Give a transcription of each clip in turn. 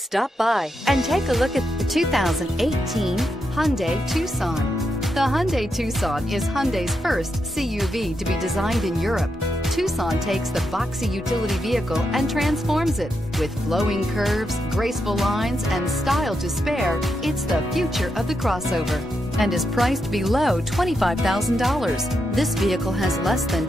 Stop by and take a look at the 2018 Hyundai Tucson. The Hyundai Tucson is Hyundai's first CUV to be designed in Europe. Tucson takes the boxy utility vehicle and transforms it. With flowing curves, graceful lines, and style to spare, it's the future of the crossover and is priced below $25,000. This vehicle has less than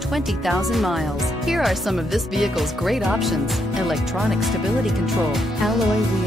20,000 miles. Here are some of this vehicle's great options. Electronic stability control, alloy wheels,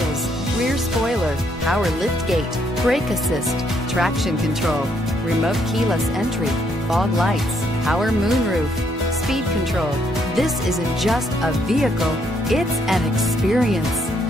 power lift gate, brake assist, traction control, remote keyless entry, fog lights, power moonroof, speed control. This isn't just a vehicle, it's an experience.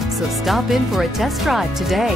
So stop in for a test drive today.